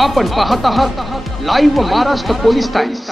आपण पाहत आहात लाईव्ह महाराष्ट्र पोलीस टाइम्स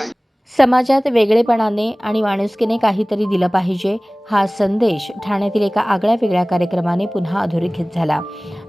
समाजात वेगळेपणाने आणि माणुसकीने काहीतरी दिलं पाहिजे हा संदेश ठाण्यातील एका आगळ्या वेगळ्या कार्यक्रमाने पुन्हा अधोरेखित झाला.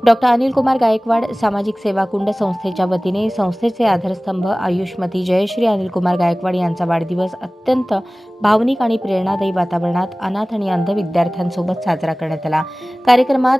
डॉक्टर अनिल कुमार गायकवाड सामाजिक सेवा कुंड संस्थेच्या वतीने संस्थेचे आधारस्तंभ आयुष्मती जयश्री अनिल कुमार गायकवाड यांचा वाढदिवस अत्यंत भावनिक आणि प्रेरणादायी वातावरणात अनाथ आणि अंध विद्यार्थ्यांसोबत साजरा करण्यात आला. कार्यक्रमात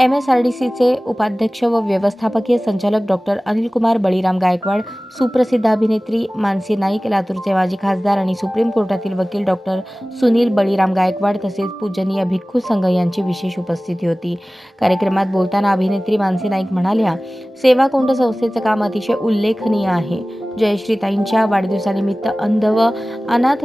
एम एस आर डी सीचे उपाध्यक्ष व व्यवस्थापकीय संचालक डॉक्टर अनिलकुमार बळीराम गायकवाड सुप्रसिद्ध अभिनेत्री मानसी नाईक लातूरचे माजी खासदार आणि सुप्रीम कोर्टातील वकील डॉक्टर सुनील बळीराम गायकवाड तसेच पूजनीय भिक्खू संघ यांची विशेष उपस्थिती होती. कार्यक्रमात बोलताना अभिनेत्री मानसी नाईक म्हणाल्या सेवाकोंड संस्थेचं काम अतिशय उल्लेखनीय आहे. जयश्रीताईंच्या वाढदिवसानिमित्त अंध व अनाथ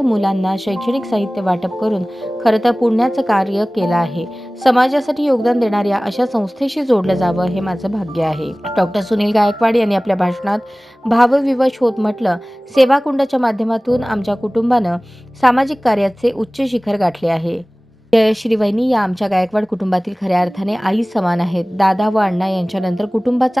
मुलांना शैक्षणिक साहित्य वाटप करून खरं तर पुण्याचं कार्य केलं आहे. समाजासाठी योगदान देणाऱ्या अशा संस्थेशी जोडलं जावं हे माझं भाग्य आहे. डॉक्टर सुनील गायकवाड यांनी आपल्या भाषणात भावविवश होत म्हटलं सेवाकुंडाच्या माध्यमातून आमच्या कुटुंबानं सामाजिक कार्याचे उच्च शिखर गाठले आहे. जयश्री वहिनी या आमच्या गायकवाड कुटुंबातील खऱ्या अर्थाने आई समान आहेत. दादा व अण्णा यांच्यानंतर कुटुंबाचा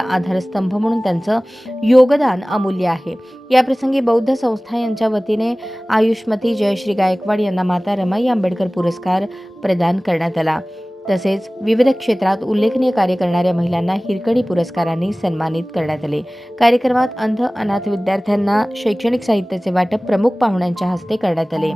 आधारस्तंभ म्हणून त्यांचं योगदान अमूल्य आहे. याप्रसंगी बौद्ध संस्था यांच्या वतीने आयुष्मती जयश्री गायकवाड यांना माता रमाई आंबेडकर पुरस्कार प्रदान करण्यात आला. तसेच विविध क्षेत्रात उल्लेखनीय कार्य करणाऱ्या महिलांना हिरकणी पुरस्कारांनी सन्मानित करण्यात आले. कार्यक्रमात अंध अनाथ विद्यार्थ्यांना शैक्षणिक साहित्याचे वाटप प्रमुख पाहुण्यांच्या हस्ते करण्यात आले.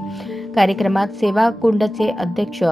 कार्यक्रमात सेवा कुंडचे अध्यक्ष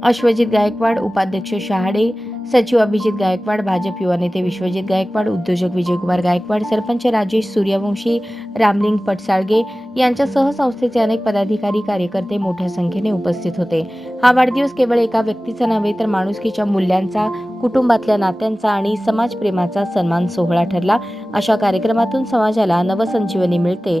अश्वजित गायकवाड उपाध्यक्ष शहाडे सचिव अभिजित गायकवाड भाजप युवा नेते विश्वजित गायकवाड उद्योजक विजयकुमार गायकवाड सरपंच राजेश सूर्यवंशी रामलिंग पटसाळगे यांच्यासह संस्थेचे अनेक पदाधिकारी कार्यकर्ते मोठ्या संख्येने उपस्थित होते. हा वाढदिवस केवळ एका व्यक्तीचा नव्हे तर माणुसकीच्या मूल्यांचा कुटुंबातल्या नात्यांचा आणि समाजप्रेमाचा सन्मान सोहळा ठरला. अशा कार्यक्रमातून समाजाला नवसंजीवनी मिळते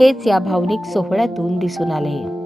हेच या भावनिक सोहळ्यातून दिसून आले.